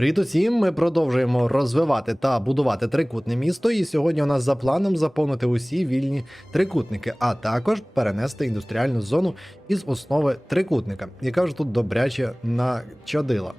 Привіт усім! Ми продовжуємо розвивати та будувати трикутне місто. І сьогодні у нас за планом заповнити усі вільні трикутники, а також перенести індустріальну зону із основи трикутника, яка вже тут добряче начадила.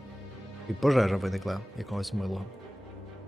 І пожежа виникла якогось милого.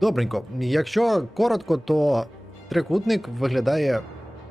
Добренько, якщо коротко, то трикутник виглядає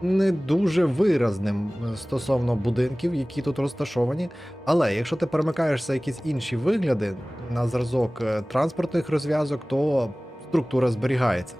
не дуже виразним е, стосовно будинків, які тут розташовані. Але якщо ти перемикаєшся якісь інші вигляди на зразок е, транспортних розв'язок, то структура зберігається.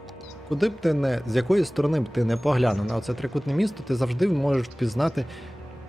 Куди б ти не з якої сторони б ти не поглянув на оце трикутне місто, ти завжди можеш впізнати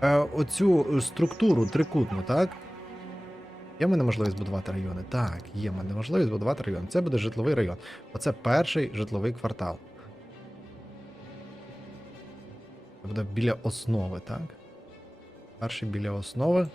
е, оцю структуру трикутну, так? Є в мене можливість будувати райони? Так, є в мене можливість будувати район. Це буде житловий район. Оце перший житловий квартал. Буде біля основи, так? Перший біля основи.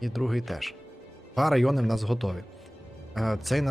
І другий теж. Два райони в нас готові. Е, Цей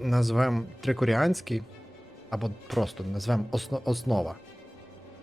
назвемо Трикоріанський, або просто назвемо осно- основа.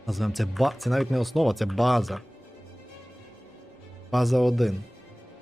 Назвемо це ба. Це навіть не основа, це база. База 1.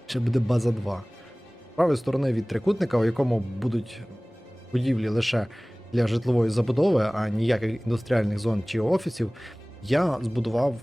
Ще буде база 2. З правої сторони від трикутника, у якому будуть будівлі лише для житлової забудови, а ніяких індустріальних зон чи офісів, я збудував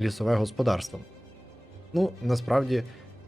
лісове господарство. Ну, насправді,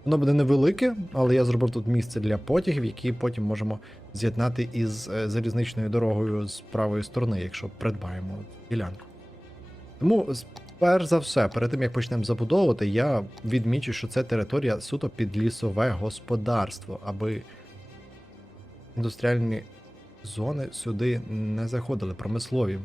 воно буде невелике, але я зробив тут місце для потягів, які потім можемо з'єднати із е, залізничною дорогою з правої сторони, якщо придбаємо ділянку. Тому, перш за все, перед тим як почнемо забудовувати, я відмічу, що це територія суто під лісове господарство, аби індустріальні зони сюди не заходили, промислові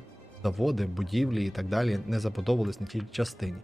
заводи, будівлі і так далі не забудовувались на тій частині.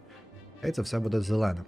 Хай це все буде зелене.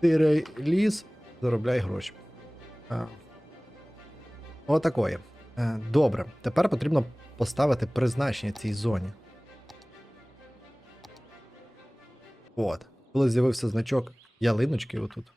Тирай ліс, заробляй гроші. А. Отакої. Е, Добре, тепер потрібно поставити призначення цій зоні. От. Коли з'явився значок ялиночки отут.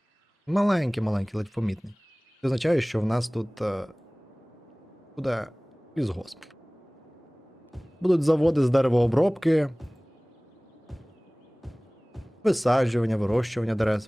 Маленький, маленький, ледь помітний. Це означає, що в нас тут е, буде лісгосп. Будуть заводи з деревообробки, висаджування, вирощування дерев.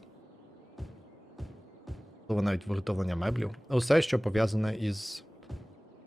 Навіть виготовлення меблів. Усе, що пов'язане із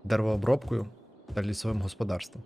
деревообробкою та лісовим господарством.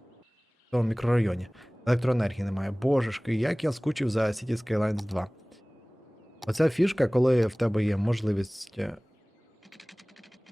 В цьому мікрорайоні. Електроенергії немає. Божешки, як я скучив за City Skylines 2. Оця фішка, коли в тебе є можливість е,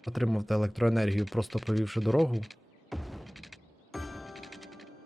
отримувати електроенергію, просто провівши дорогу.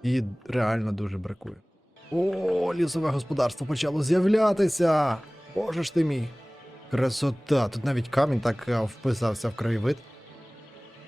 І реально дуже бракує. О, лісове господарство почало з'являтися! Боже ж ти мій! Красота! Тут навіть камінь так е, вписався в краєвид.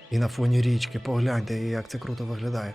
І на фоні річки, погляньте, як це круто виглядає.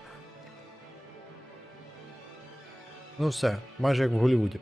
Ну все, майже як в Голлівуді.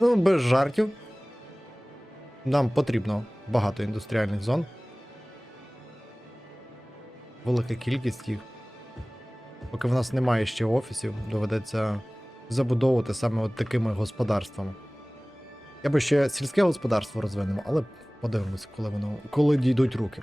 Ну, без жартів. Нам потрібно багато індустріальних зон. Велика кількість їх. Поки в нас немає ще офісів, доведеться забудовувати саме от такими господарствами. Я би ще сільське господарство розвинемо, але подивимось, коли воно коли дійдуть руки.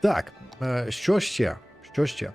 Так, е, що ще? Що ще?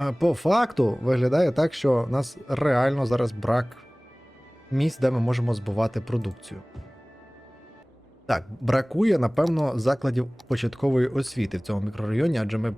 Е, По факту виглядає так, що в нас реально зараз брак місць, де ми можемо збувати продукцію. Так, бракує, напевно, закладів початкової освіти в цьому мікрорайоні, адже ми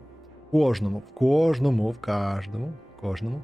кожному, в кожному, в кожному, в кожному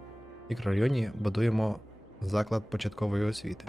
мікрорайоні будуємо заклад початкової освіти.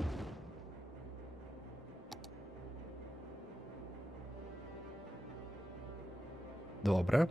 Добре.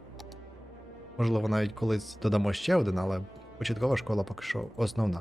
Можливо, навіть колись додамо ще один, але початкова школа поки що основна.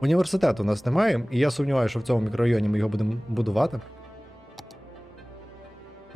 Університету у нас немає, і я сумніваюся, що в цьому мікрорайоні ми його будемо будувати.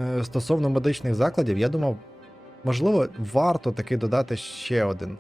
Е, Стосовно медичних закладів, я думав, можливо, варто таки додати ще один.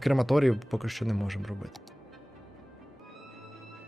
Крематорій поки що не можемо робити.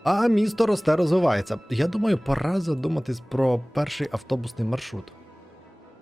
А місто росте, розвивається. Я думаю, пора задуматись про перший автобусний маршрут.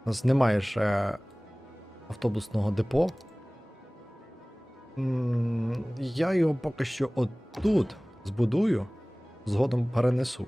У нас немає ще автобусного депо. Я його поки що отут збудую, згодом перенесу.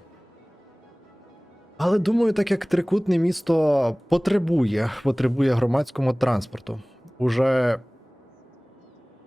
Але думаю, так як трикутне місто потребує, потребує громадському транспорту. Уже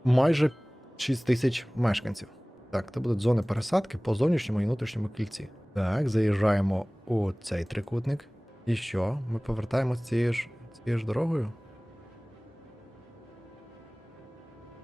майже 6 тисяч мешканців. Так, це будуть зони пересадки по зовнішньому і внутрішньому кільці. Так, заїжджаємо у цей трикутник. І що? Ми повертаємось цією ж, цією ж дорогою?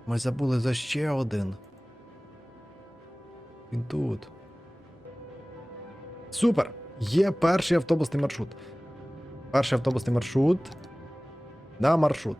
Ми забули за ще один. Він тут. Супер! Є перший автобусний маршрут. Перший автобусний маршрут. На маршрут.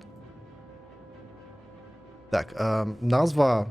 Так, е, назва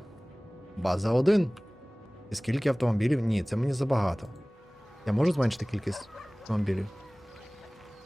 база 1. І скільки автомобілів? Ні, це мені забагато. Я можу зменшити кількість автомобілів?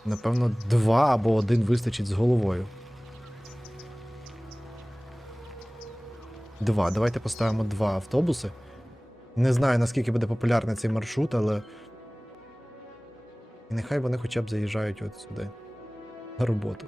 Напевно, два або один вистачить з головою. Два. Давайте поставимо два автобуси. Не знаю, наскільки буде популярний цей маршрут, але. І нехай вони хоча б заїжджають от сюди. На роботу.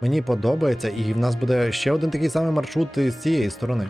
Мені подобається, і в нас буде ще один такий самий маршрут з цієї сторони.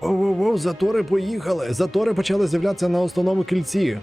Воу-воу-воу, затори поїхали! Затори почали з'являтися на основному кільці.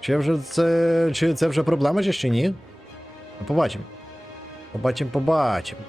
Чи вже це. Чи це вже проблема, чи ще ні? Побачимо. Побачимо, побачимо.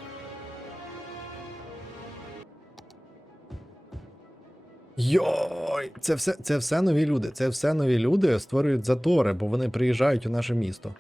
Йой! Це все, це все нові люди. Це все нові люди створюють затори, бо вони приїжджають у наше місто.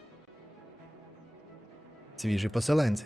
Свіжі поселенці.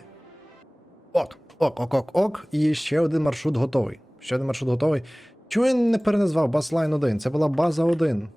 Ок, ок, ок, ок, ок. І ще один маршрут готовий. Ще один маршрут готовий. Чому я не переназвав Баслайн 1? Це була база 1.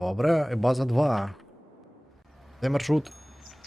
Добре, база 2. Цей маршрут.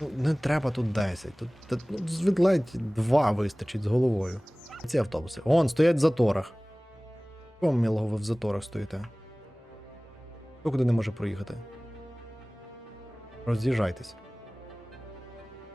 Ну, не треба тут 10. Тут, тут ну, відледь 2 вистачить з головою. Ці автобуси. Вон, стоять в заторах. Кому мілого ви в заторах стоїте? Хто куди не може проїхати? Роз'їжджайтесь.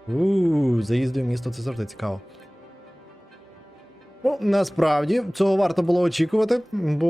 Ууу, заїзди в місто це завжди цікаво. Ну, насправді, цього варто було очікувати, бо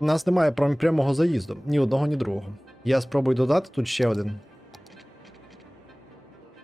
у нас немає прямого заїзду. Ні одного, ні другого. Я спробую додати тут ще один.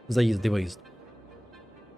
Заїзд і виїзд.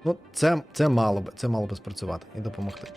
Ну, це, це мало би, це мало би спрацювати і допомогти.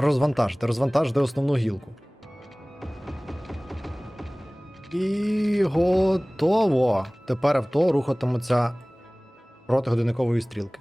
Розвантажити, розвантажити основну гілку. І готово. Тепер авто рухатиметься проти годинникової стрілки.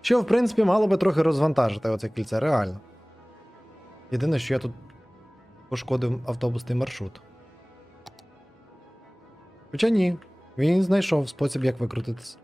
Що, в принципі, мало би трохи розвантажити оце кільце, реально. Єдине, що я тут пошкодив автобусний маршрут. Хоча ні, він знайшов спосіб, як викрутитися.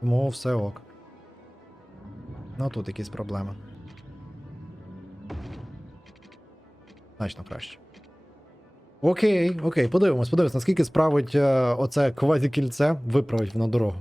Тому все ок. Ну тут якісь проблеми. Значно краще. Окей, окей, подивимось, подивимось, наскільки справить е, оце квазікільце, виправить воно дорогу.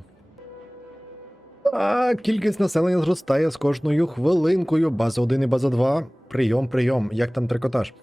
А кількість населення зростає з кожною хвилинкою. База 1 і база 2. Прийом, прийом. Як там трикотаж?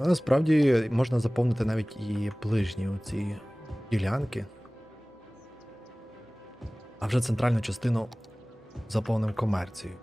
Насправді можна заповнити навіть і ближні оці ділянки. А вже центральну частину заповнив комерцією.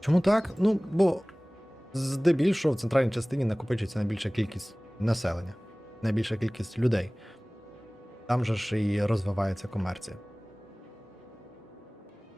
Чому так? Ну, бо здебільшого в центральній частині накопичується найбільша кількість населення, найбільша кількість людей. Там же ж і розвивається комерція.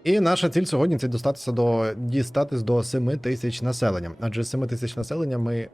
І наша ціль сьогодні це дістатися до, дістатись до 7 тисяч населення. Адже з 7 тисяч населення ми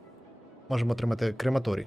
можемо отримати крематорій.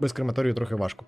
Без крематорію трохи важко.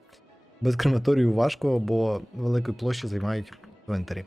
Без крематорію важко, бо великі площі займають цвинтарі.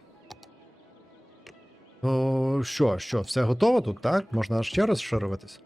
Ну, що, що, все готово тут, так? Можна ще розширюватись?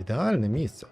Ідеальне місце.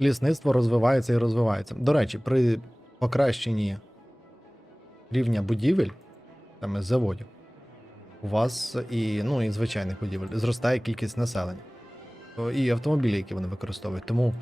Лісництво розвивається і розвивається. До речі, при покращенні рівня будівель, саме заводів, у вас і, ну, і звичайних будівель, зростає кількість населення. І автомобілі, які вони використовують. Тому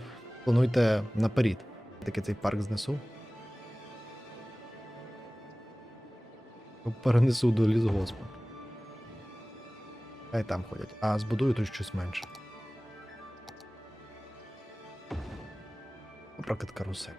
плануйте наперед. Таки цей парк знесу. Перенесу до лісгоспу. Хай там ходять. А збудую тут щось менше. Наприклад, карусель.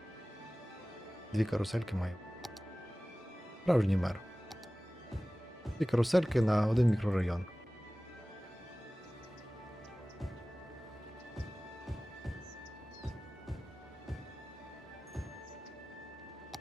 Дві карусельки маю. Справжній мер. Дві карусельки на один мікрорайон.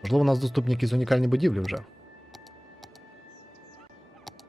Можливо, у нас доступні якісь унікальні будівлі вже.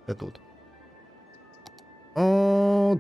Де тут?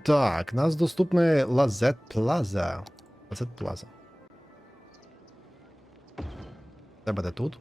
Так, нас доступне Лазет Плаза. Лазет Плаза. Це буде тут.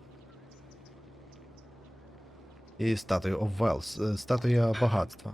І статую of Wealth, е, статуя багатства.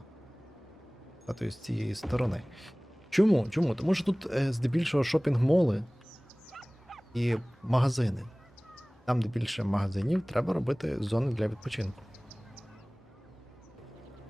Статуя з цієї сторони. Чому? Чому? Тому що тут е, здебільшого шопінг-моли і магазини. Там, де більше магазинів, треба робити зони для відпочинку.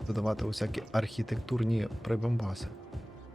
Додавати усякі архітектурні прибамбаси.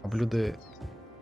Аби люди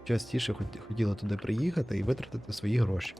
частіше хотіли туди приїхати і витратити свої гроші.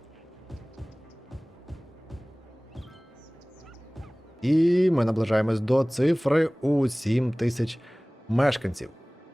І ми наближаємось до цифри у 7 тисяч мешканців.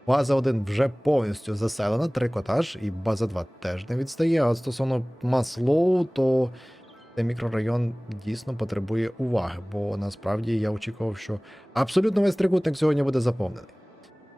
База 1 вже повністю заселена, трикотаж, і база 2 теж не відстає. А стосовно Маслоу, то цей мікрорайон дійсно потребує уваги, бо насправді я очікував, що абсолютно весь трикутник сьогодні буде заповнений.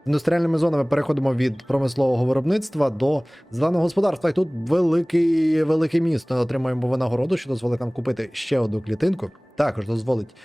Індустріальними зонами переходимо від промислового виробництва до зеленого господарства. І тут великий, велике місто. Отримаємо винагороду, що дозволить нам купити ще одну клітинку. Також дозволить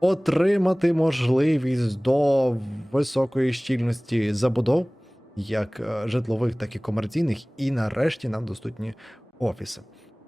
отримати можливість до високої щільності забудов, як е, житлових, так і комерційних. І нарешті нам доступні офіси.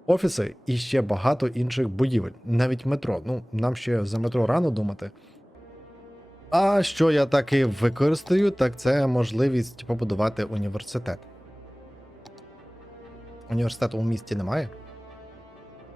Офіси і ще багато інших будівель, навіть метро. Ну, нам ще за метро рано думати. А що я таки використаю, так це можливість побудувати університет. Університету у місті немає.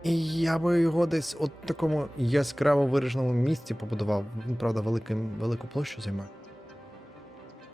І я би його десь от такому яскраво вираженому місці побудував. Він, правда, великим, велику площу займає.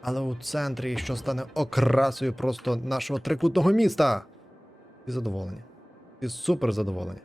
Але у центрі, що стане окрасою просто нашого трикутного міста. І задоволені. І супер задоволені.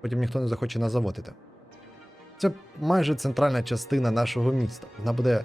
Потім ніхто не захоче нас заводити. Це майже центральна частина нашого міста. Вона буде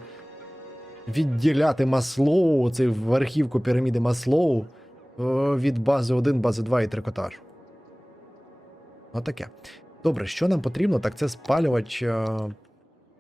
відділяти Маслоу, цей верхівку піраміди Маслоу е, від бази 1, бази 2 і трикотажу. Отаке. Добре, що нам потрібно, так це спалювач е,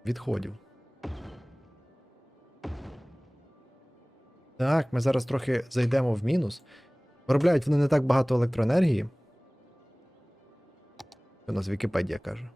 відходів. Так, ми зараз трохи зайдемо в мінус. Виробляють вони не так багато електроенергії. У нас Вікіпедія каже.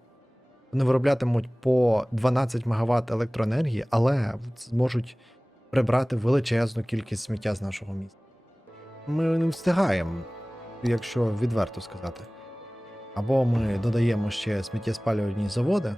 Вони вироблятимуть по 12 МВт електроенергії, але зможуть прибрати величезну кількість сміття з нашого міста. Ми не встигаємо, якщо відверто сказати. Або ми додаємо ще сміттєспалювальні заводи,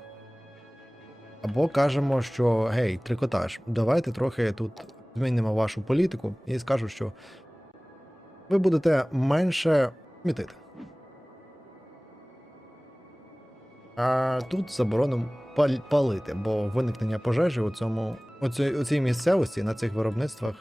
або кажемо, що гей, трикотаж, давайте трохи тут змінимо вашу політику і скажу, що ви будете менше смітити. А тут заборонено пал- палити, бо виникнення пожежі у цьому у цій, у цій місцевості на цих виробництвах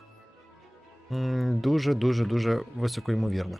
м, дуже високоймовірно.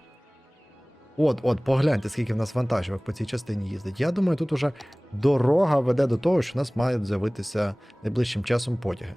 От, от, погляньте, скільки в нас вантажівок по цій частині їздить. Я думаю, тут уже дорога веде до того, що у нас мають з'явитися найближчим часом потяги.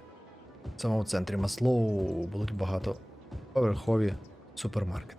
В самому центрі Маслоу будуть багатоповерхові супермаркети.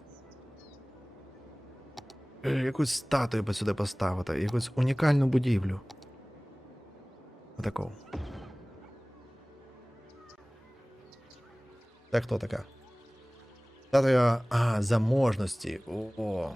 Е, Якусь статую би сюди поставити, якусь унікальну будівлю. Отаку. Це хто така? Статуя а, заможності. О.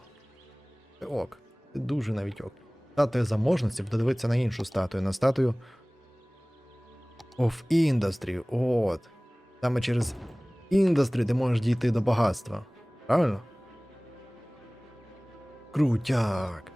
Це ок. Це дуже навіть ок. Статуя заможності буде дивитися на іншу статую, на статую of Industry. От. Саме через Industry ти можеш дійти до багатства. Правильно? Крутяк.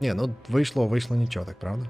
Ні, ну вийшло, вийшло нічого, так правда?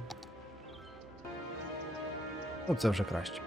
Ну, це вже краще.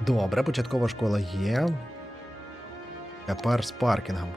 Добре, початкова школа є. Тепер з паркінгом.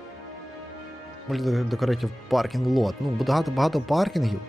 Мультидекоратив паркінг лот. Ну, багато багато паркінгів.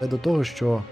Це до того, що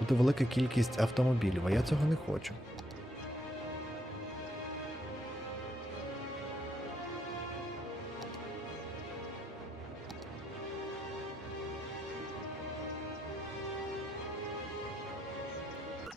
буде велика кількість автомобілів, а я цього не хочу.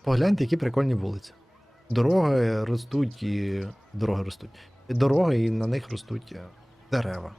Погляньте, які прикольні вулиці. Дороги ростуть і. Дороги ростуть. Дороги і на них ростуть е, дерева.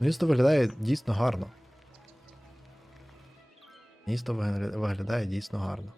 Місто виглядає дійсно гарно. Місто виглядає дійсно гарно.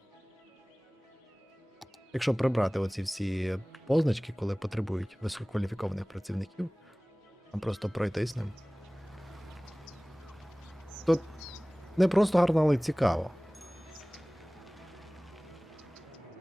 Якщо прибрати оці всі позначки, коли потребують висококваліфікованих працівників, а просто пройтись ним. То не просто гарно, але й цікаво.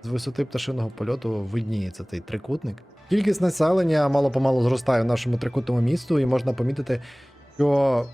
З висоти пташиного польоту видніється цей трикутник. Кількість населення мало-помалу зростає в нашому трикутному місту, і можна помітити, що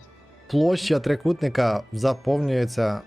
площа трикутника заповнюється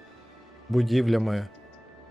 будівлями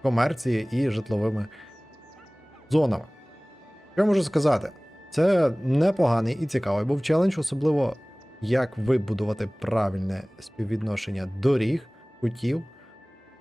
комерції і житловими зонами. Що я можу сказати? Це непоганий і цікавий був челендж, особливо як вибудувати правильне співвідношення доріг, кутів.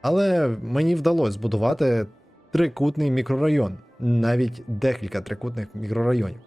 Але мені вдалося збудувати трикутний мікрорайон, навіть декілька трикутних мікрорайонів.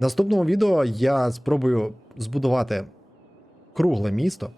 В наступному відео я спробую збудувати кругле місто.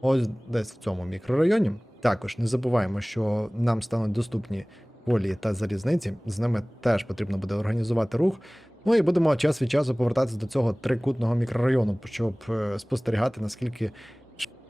Ось десь в цьому мікрорайоні. Також не забуваємо, що нам стануть доступні колії та залізниці. З ними теж потрібно буде організувати рух. Ну і будемо час від часу повертатися до цього трикутного мікрорайону, щоб е, спостерігати, наскільки.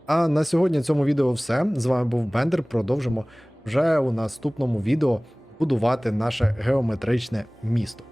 А на сьогодні цьому відео все. З вами був Бендер. Продовжимо вже у наступному відео будувати наше геометричне місто.